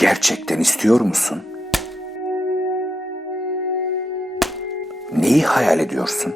Gerçekten istiyor musun? Neyi hayal ediyorsun?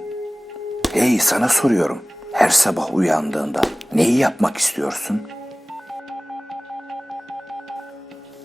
Hey sana soruyorum. Her sabah uyandığında neyi yapmak istiyorsun?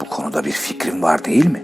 Bu konuda bir fikrin var değil mi?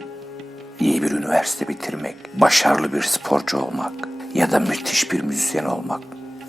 İyi bir üniversite bitirmek, başarılı bir sporcu olmak ya da müthiş bir müzisyen olmak,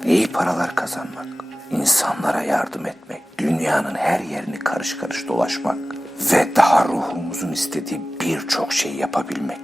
iyi paralar kazanmak, insanlara yardım etmek, dünyanın her yerini karış karış dolaşmak ve daha ruhumuzun istediği birçok şey yapabilmek.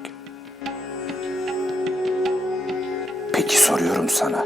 Peki soruyorum sana,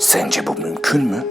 sence bu mümkün mü?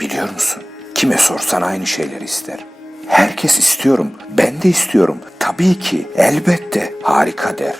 Biliyor musun? Kime sorsan aynı şeyleri ister. Herkes istiyorum, ben de istiyorum. Tabii ki, elbette harika der.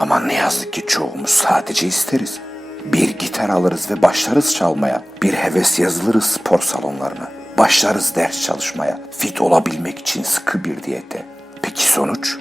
Ama ne yazık ki çoğumuz sadece isteriz. Bir gitar alırız ve başlarız çalmaya. Bir heves yazılırız spor salonlarına. Başlarız ders çalışmaya. Fit olabilmek için sıkı bir diyete. Peki sonuç?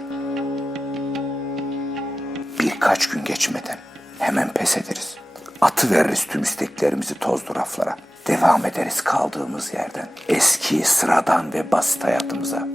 Birkaç gün geçmeden hemen pes ederiz. Atı veririz tüm isteklerimizi tozlu raflara. Devam ederiz kaldığımız yerden. Eski, sıradan ve basit hayatımıza.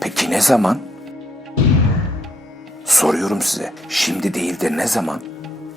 Peki ne zaman? Soruyorum size. Şimdi değil de ne zaman?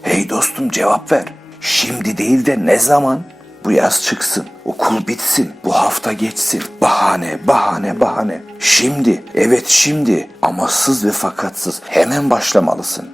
Hey dostum cevap ver. Şimdi değil de ne zaman? Bu yaz çıksın, okul bitsin, bu hafta geçsin. Bahane, bahane, bahane. Şimdi, evet şimdi. Amasız ve fakatsız hemen başlamalısın.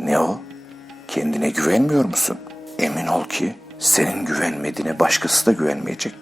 Ne o? Kendine güvenmiyor musun? Emin ol ki senin güvenmediğine başkası da güvenmeyecek.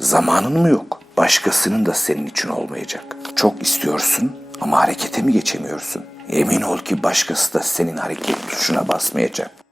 Zamanın mı yok? Başkasının da senin için olmayacak. Çok istiyorsun ama harekete mi geçemiyorsun? Emin ol ki başkası da senin hareket tuşuna basmayacak.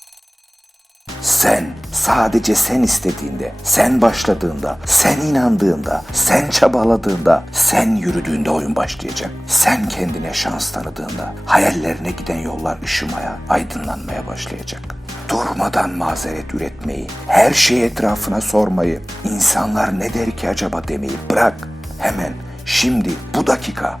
Sen, sadece sen istediğinde, sen başladığında, sen inandığında, sen çabaladığında, sen yürüdüğünde oyun başlayacak. Sen kendine şans tanıdığında, hayallerine giden yollar ışımaya, aydınlanmaya başlayacak. Durmadan mazeret üretmeyi, her şeyi etrafına sormayı, insanlar ne der ki acaba demeyi bırak. Hemen, şimdi, bu dakika.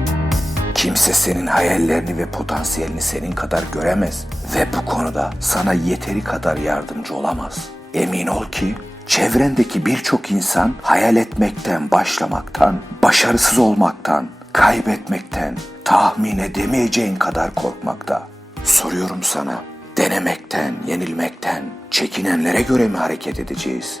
Kimse senin hayallerini ve potansiyelini senin kadar göremez ve bu konuda sana yeteri kadar yardımcı olamaz. Emin ol ki çevrendeki birçok insan hayal etmekten, başlamaktan, başarısız olmaktan, kaybetmekten, tahmin edemeyeceğin kadar korkmakta. Soruyorum sana, denemekten, yenilmekten, çekinenlere göre mi hareket edeceğiz?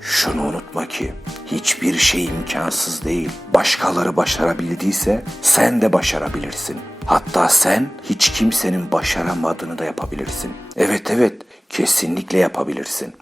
Şunu unutma ki hiçbir şey imkansız değil. Başkaları başarabildiyse sen de başarabilirsin. Hatta sen hiç kimsenin başaramadığını da yapabilirsin. Evet evet kesinlikle yapabilirsin.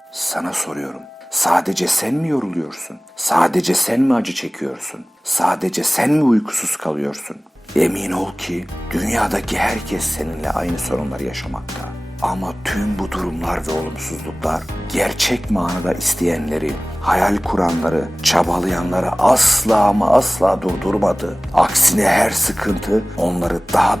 Sana soruyorum. Sadece sen mi yoruluyorsun? Sadece sen mi acı çekiyorsun? Sadece sen mi uykusuz kalıyorsun? Emin ol ki dünyadaki herkes seninle aynı sorunları yaşamakta. Ama tüm bu durumlar ve olumsuzluklar gerçek manada isteyenleri, hayal kuranları, çabalayanları asla ama asla durdurmadı. Aksine her sıkıntı onları daha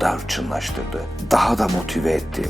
da hırçınlaştırdı, daha da motive etti,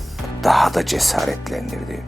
daha da cesaretlendirdi.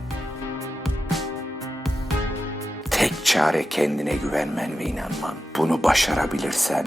Tek çare kendine güvenmen ve inanman. Bunu başarabilirsen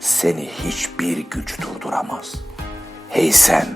seni hiçbir güç durduramaz. Hey sen,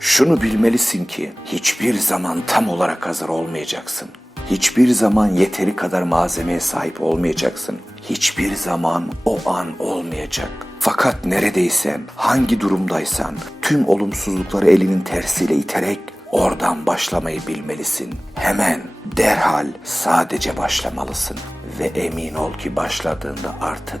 şunu bilmelisin ki hiçbir zaman tam olarak hazır olmayacaksın. Hiçbir zaman yeteri kadar malzemeye sahip olmayacaksın. Hiçbir zaman o an olmayacak. Fakat neredeysen, hangi durumdaysan tüm olumsuzlukları elinin tersiyle iterek oradan başlamayı bilmelisin. Hemen, derhal sadece başlamalısın ve emin ol ki başladığında artık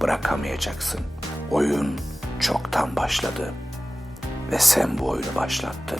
bırakamayacaksın. Oyun çoktan başladı ve sen bu oyunu başlattın.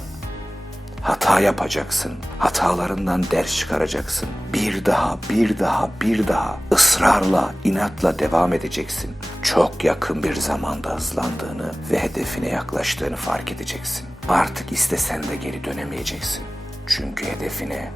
Hata yapacaksın. Hatalarından ders çıkaracaksın. Bir daha, bir daha, bir daha ısrarla, inatla devam edeceksin. Çok yakın bir zamanda hızlandığını ve hedefine yaklaştığını fark edeceksin. Artık istesen de geri dönemeyeceksin. Çünkü hedefine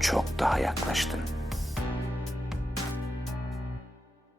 çok daha yaklaştın.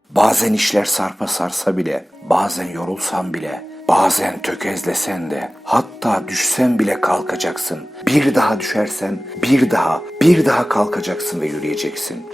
Bazen işler sarpa sarsa bile, bazen yorulsan bile, bazen tökezlesen de, hatta düşsen bile kalkacaksın. Bir daha düşersen, bir daha, bir daha kalkacaksın ve yürüyeceksin.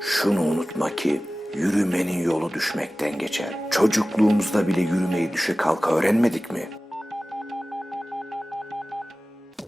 Şunu unutma ki Yürümenin yolu düşmekten geçer. Çocukluğumuzda bile yürümeyi düşe kalka öğrenmedik mi?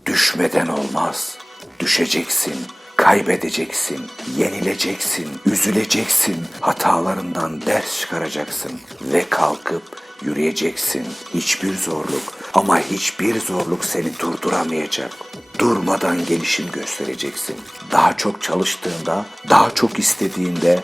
Düşmeden olmaz. Düşeceksin, kaybedeceksin, yenileceksin, üzüleceksin, hatalarından ders çıkaracaksın ve kalkıp yürüyeceksin. Hiçbir zorluk ama hiçbir zorluk seni durduramayacak. Durmadan gelişim göstereceksin. Daha çok çalıştığında, daha çok istediğinde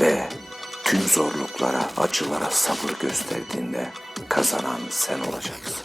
ve tüm zorluklara, acılara sabır gösterdiğinde kazanan sen olacaksın.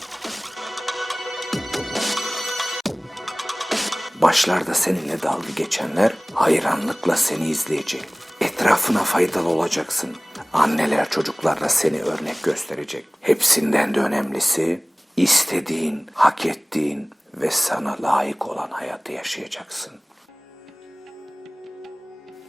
Başlarda seninle dalga geçenler hayranlıkla seni izleyecek. Etrafına faydalı olacaksın. Anneler çocuklarla seni örnek gösterecek. Hepsinden de önemlisi istediğin, hak ettiğin ve sana layık olan hayatı yaşayacaksın.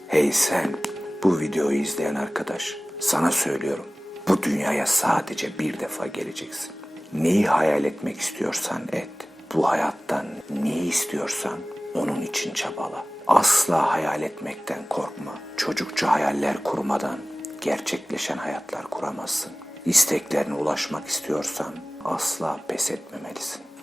Hey sen, bu videoyu izleyen arkadaş, sana söylüyorum. Bu dünyaya sadece bir defa geleceksin. Neyi hayal etmek istiyorsan et. Bu hayattan neyi istiyorsan onun için çabala. Asla hayal etmekten korkma. Çocukça hayaller kurmadan gerçekleşen hayatlar kuramazsın. İsteklerine ulaşmak istiyorsan asla pes etmemelisin.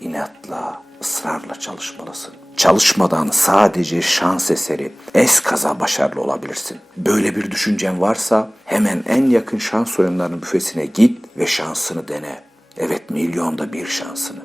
İnatla, ısrarla çalışmalısın. Çalışmadan sadece şans eseri, eskaza başarılı olabilirsin. Böyle bir düşüncen varsa hemen en yakın şans oyunlarının büfesine git ve şansını dene. Evet milyonda bir şansını.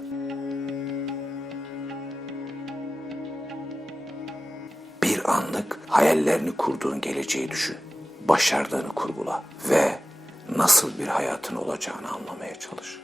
Bir anlık hayallerini kurduğun geleceği düşün. Başardığını kurgula ve nasıl bir hayatın olacağını anlamaya çalış.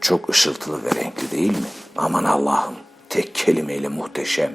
Çok ışıltılı ve renkli değil mi? Aman Allah'ım tek kelimeyle muhteşem.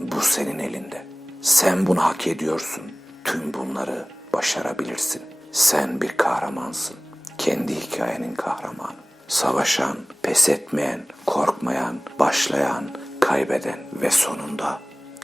Bu senin elinde. Sen bunu hak ediyorsun. Tüm bunları başarabilirsin. Sen bir kahramansın. Kendi hikayenin kahramanı. Savaşan, pes etmeyen, korkmayan, başlayan, kaybeden ve sonunda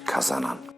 kazanan.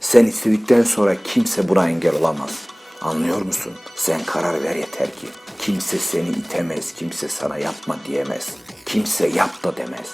Sen istedikten sonra kimse buna engel olamaz. Anlıyor musun? Sen karar ver yeter ki. Kimse seni itemez, kimse sana yapma diyemez. Kimse yap da demez.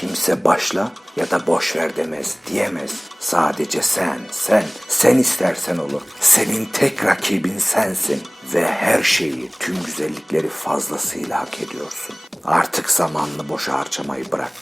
Kimse başla ya da boş ver demez, diyemez. Sadece sen, sen, sen istersen olur. Senin tek rakibin sensin ve her şeyi, tüm güzellikleri fazlasıyla hak ediyorsun. Artık zamanını boşa harcamayı bırak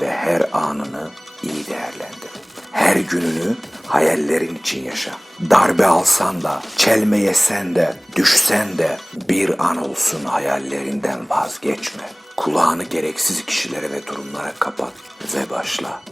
ve her anını iyi değerlendir. Her gününü hayallerin için yaşa. Darbe alsan da, çelme yesen de, düşsen de bir an olsun hayallerinden vazgeçme. Kulağını gereksiz kişilere ve durumlara kapat ve başla.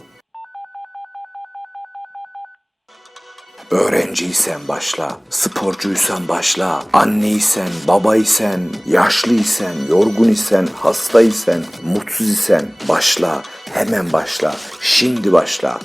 Öğrenciysen başla, sporcuysan başla, anneysen, babaysen, yaşlıysan, yorgun isen, hastaysan, mutsuz isen başla, hemen başla, şimdi başla.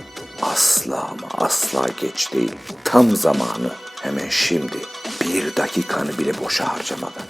Asla ama asla geç değil. Tam zamanı hemen şimdi. Bir dakikanı bile boşa harcamadan.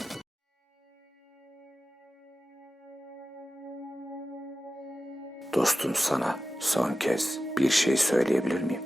Dostum sana son kez bir şey söyleyebilir miyim?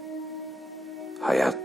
Hayat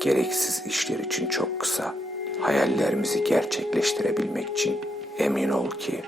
gereksiz işler için çok kısa. Hayallerimizi gerçekleştirebilmek için emin ol ki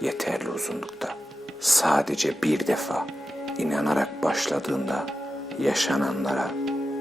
yeterli uzunlukta. Sadece bir defa inanarak başladığında yaşananlara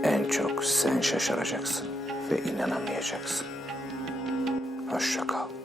en çok sen şaşıracaksın ve inanamayacaksın. Hoşça kal.